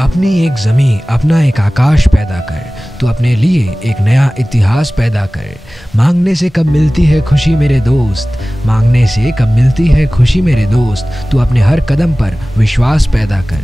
अपनी एक ज़मीं अपना एक आकाश पैदा कर। तू अपने लिए एक नया इतिहास पैदा कर। मांगने से कब मिलती है खुशी मेरे दोस्त? मांगने से कब मिलती है खुशी मेरे दोस्त? तू अपने हर कदम पर विश्वास पैदा कर।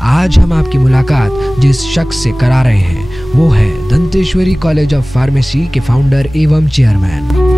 आज हम आपकी मुलाकात जिस शख्स से करा रहे हैं, वो है दंतेश्वरी कॉलेज ऑफ़ फार्मेसी के फाउंडर एवं चेयरमैन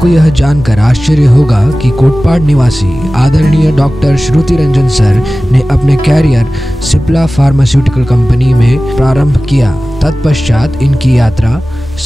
आपको यह जानकर आश्चर्य होगा कि कोटपाड निवासी आदरणीय डॉक्टर श्रुति रंजन सर ने अपने कैरियर सिप्ला फार्मास्यूटिकल कंपनी में प्रारंभ किया। तत्पश्चात इनकी यात्रा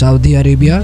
सऊदी अरेबिया,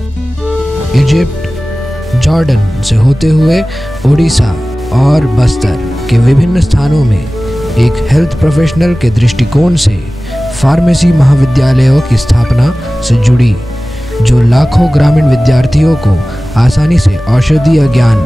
इजिप्ट, जॉर्डन से होते हुए ओडिशा और बस्तर के विभिन्न स्थानों में एक हेल्थ प्रोफेशनल के दृष्टिकोण से फार्मेसी महाविद्यालयों की स्थापना से जुड़ी। जो लाखों ग्रामीण विद्यार्थियों को आसानी से औषधीय ज्ञान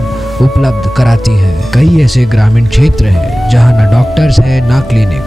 उपलब्ध कराती है। कई ऐसे ग्रामीण क्षेत्र हैं, जहाँ ना डॉक्टर्स है, ना क्लिनिक।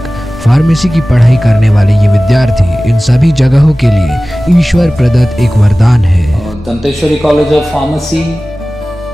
फार्मेसी की पढ़ाई करने वाले ये विद्यार्थी इन सभी जगहों के लिए ईश्वर प्रदत्त एक वरदान है। दंतेश्वरी कॉलेज ऑफ़ फार्मेसी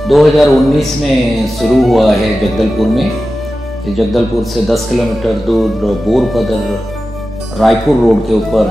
2019 में शुरू हुआ है जगदलपुर में। जगदलपुर से 10 किलोमीटर दूर बोरपदर रायपुर रोड के ऊपर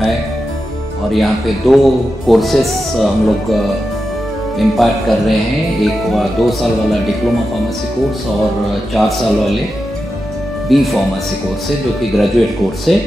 है। और यहाँ पे दो कोर्सेस हम लोग इम्पार्ट कर रहे हैं। एक दो साल वाला डिप्लोमा फार्मेसी कोर्स और चार साल वाले बी फार्मेसी कोर्स है, जो कि ग्रेजुएट कोर्स है।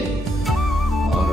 और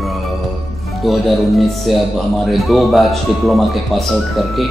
2019 से अब हमारे दो बैच डिप्लोमा के पास आउट करके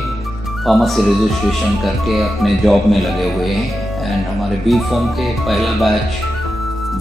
फार्मेसी रजिस्ट्रेशन करके अपने जॉब में लगे हुए हैं। एंड हमारे बी फॉर्म के पहला बैच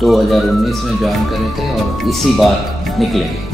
2019 में ज्वाइन करे थे और इसी बार निकलेंगे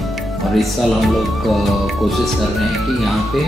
और इस साल हम लोग कोशिश कर रहे हैं कि यहाँ पे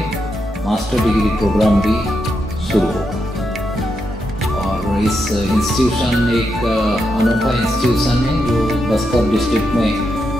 मास्टर डिग्री प्रोग्राम भी शुरू होगा और इस इंस्टीट्यूशन एक अनोखा इंस्टीट्यूशन है जो बस्तर डिस्ट्रिक्ट में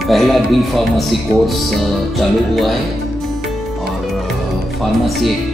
पहला बी फार्मेसी कोर्स चालू हुआ है। और फार्मेसी एक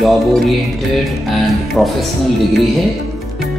job oriented and professional degree है,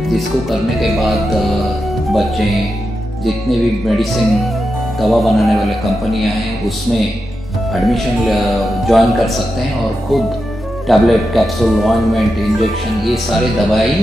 जिसको करने के बाद बच्चे जितने भी मेडिसिन दवा बनाने वाले कंपनियाँ हैं, उसमें एडमिशन ज्वाइन कर सकते हैं और खुद टैबलेट कैप्सूल ऑइनमेंट इंजेक्शन ये सारे दवाई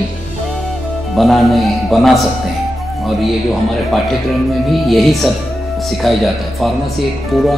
बनाने, बना सकते हैं। और ये जो हमारे पाठ्यक्रम में भी यही सब सिखाया जाता है। फार्मेसी एक पूरा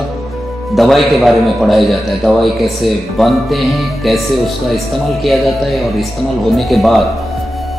दवाई के बारे में पढ़ाया जाता है। दवाई कैसे बनते हैं, कैसे उसका इस्तेमाल किया जाता है और इस्तेमाल होने के बाद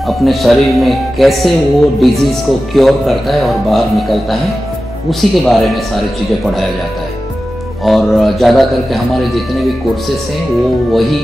अपने शरीर में कैसे वो डिज़ीज़ को क्योर करता है और बाहर निकलता है उसी के बारे में सारी चीज़ें पढ़ाया जाता है। और ज़्यादा करके हमारे जितने भी कोर्सेस हैं, वो वही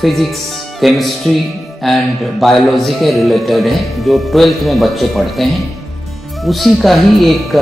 फिज़िक्स केमिस्ट्री एंड बायोलॉजी के रिलेटेड हैं, जो ट्वेल्थ में बच्चे पढ़ते हैं। उसी का ही एक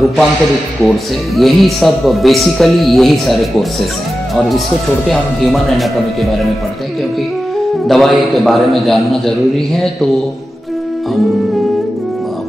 रूपांतरित कोर्स है। यही सब बेसिकली यही सारे कोर्सेस हैं। और इसको छोड़ के हम ह्यूमन एनाटॉमी के बारे में पढ़ते हैं, क्योंकि दवाई के बारे में जानना ज़रूरी है तो हम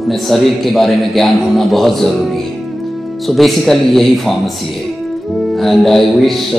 अपने शरीर के बारे में ज्ञान होना बहुत ज़रूरी है। सो बेसिकली यही फार्मेसी है। एंड आई विश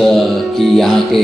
कि यहाँ के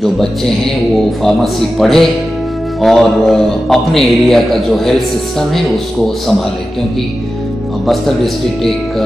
जो बच्चे हैं वो फार्मेसी पढ़े और uh, अपने एरिया का जो हेल्थ सिस्टम है उसको संभाले। क्योंकि बस्तर डिस्ट्रिक्ट एक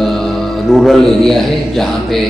रूरल uh, एरिया है जहाँ पे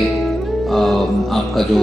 आपका जो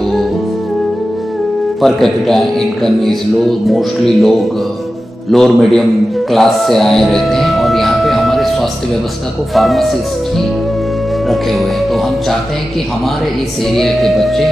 per capita income is low mostly लोग लोअर मीडियम क्लास से आए रहते हैं। स्वास्थ्य व्यवस्था को फार्मासिस्ट ही रखे हुए हैं। तो हम चाहते हैं कि हमारे इस एरिया के बच्चे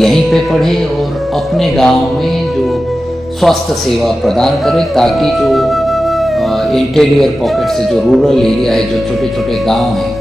यहीं पे पढ़े और अपने गाँव में जो स्वास्थ्य सेवा प्रदान करें, ताकि जो इंटीरियर पॉकेट से जो रूरल एरिया है, जो छोटे छोटे गाँव हैं,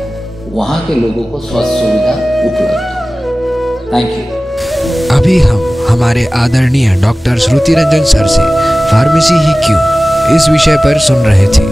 वहाँ के लोगों को स्वास्थ्य सुविधा उपलब्ध थैंक यू अभी हम हमारे आदरणीय डॉक्टर श्रुति रंजन सर से फार्मेसी ही क्यों इस विषय पर सुन रहे थे।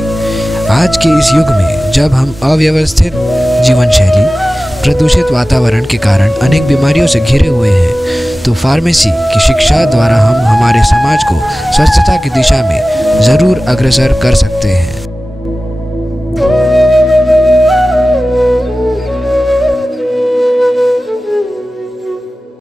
आज के इस युग में, जब हम अव्यवस्थित जीवन शैली प्रदूषित वातावरण के कारण अनेक बीमारियों से घिरे हुए हैं तो फार्मेसी की शिक्षा द्वारा हम हमारे समाज को स्वच्छता की दिशा में ज़रूर अग्रसर कर सकते हैं।